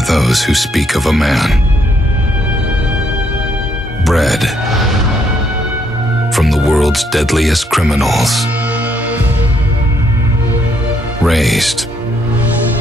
those who speak of a man. Bred from the world's deadliest criminals. Raised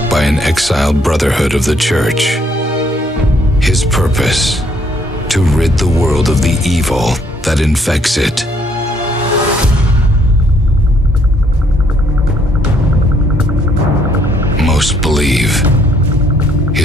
by an exiled brotherhood of the church. His purpose to rid the world of the evil that infects it.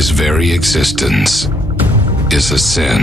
His very existence is a sin.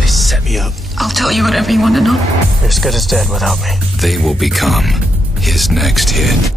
They set me up. I'll tell you whatever you want to know. You're as good as dead without me. They will become his next hit.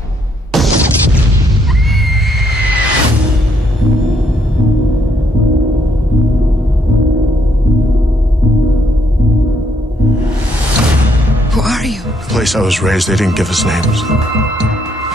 Who are you? The place I was raised, they didn't give us names.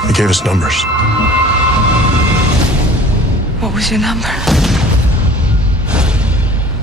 They gave us numbers. What was your number?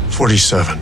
47.